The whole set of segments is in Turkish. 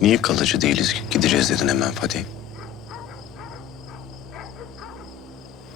Niye kalıcı değiliz gideceğiz dedin hemen Fatih?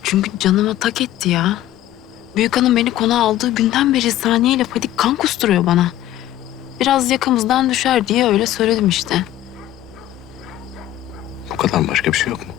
Çünkü canıma tak etti ya. Büyük hanım beni konağa aldığı günden beri saniyeyle Fadik kan kusturuyor bana. Biraz yakamızdan düşer diye öyle söyledim işte. Bu kadar başka bir şey yok mu?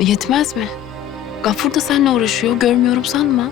Yetmez mi? Gafur da seninle uğraşıyor. Görmüyorum sanma.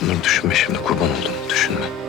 Bunları düşünme şimdi kurban oldum. Düşünme.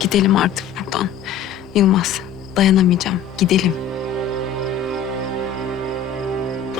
Gidelim artık buradan. Yılmaz, dayanamayacağım. Gidelim.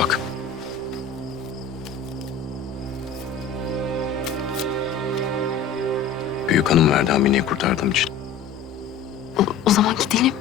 Bak. Büyük hanım verdi Amine'yi kurtardığım için. O, o zaman gidelim.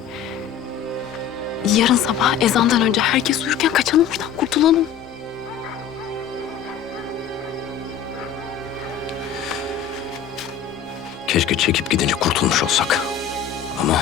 Yarın sabah ezandan önce herkes uyurken kaçalım buradan kurtulalım. Keşke çekip gidince kurtulmuş olsak. Ama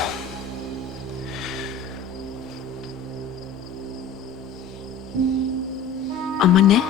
Ama ne?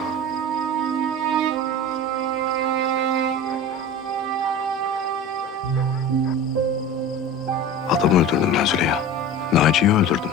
adam öldürdüm ben Züleyha. Naciye'yi öldürdüm.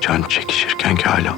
Can çekişirken ki hala,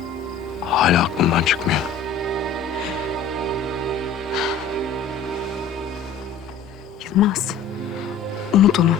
hala aklımdan çıkmıyor. Yılmaz. Unut onu.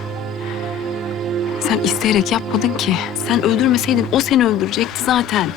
Sen isteyerek yapmadın ki. Sen öldürmeseydin o seni öldürecekti zaten.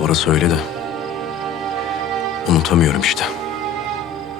Orası öyle de. Unutamıyorum işte.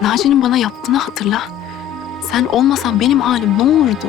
Naci'nin bana yaptığını hatırla. Sen olmasan benim halim ne olurdu?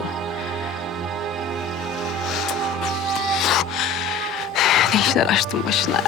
Ne işler açtın başına ya.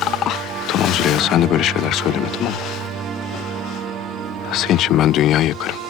Tamam Züleyha sen de böyle şeyler söyleme tamam mı? Senin için ben dünyayı yakarım.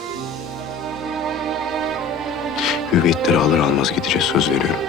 Hüviyetleri alır almaz gideceğiz söz veriyorum.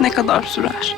Ne kadar sürer?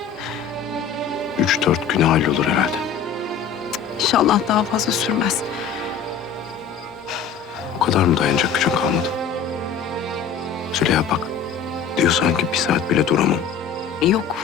Üç dört güne hallolur herhalde. İnşallah daha fazla sürmez. O kadar mı dayanacak gücün kalmadı? Züleyha bak. Diyor sanki bir saat bile duramam. Yok.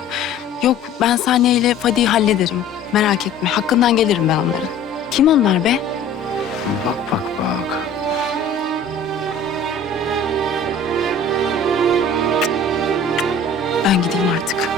Yok ben Saniye ile Fadi'yi hallederim. Merak etme. Hakkından gelirim ben onların. Kim onlar be? Bak bak. Ben gideyim artık.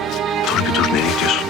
Dur bir dur nereye gidiyorsun?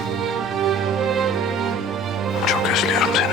Çok özlüyorum seni.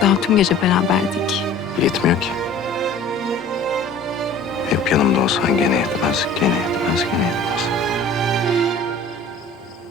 Daha tüm gece beraberdik. Yetmiyor ki. Hep yanımda olsan gene yetmez, gene yetmez, gene yetmez.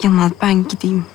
Yılmaz ben gideyim.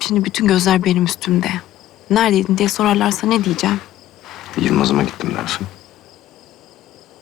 Şimdi bütün gözler benim üstümde. Neredeydin diye sorarlarsa ne diyeceğim? Yılmaz'ıma gittim dersin.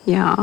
Ya.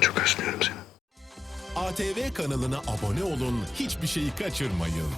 Çok özlüyorum seni. ATV kanalına abone olun, hiçbir şeyi kaçırmayın.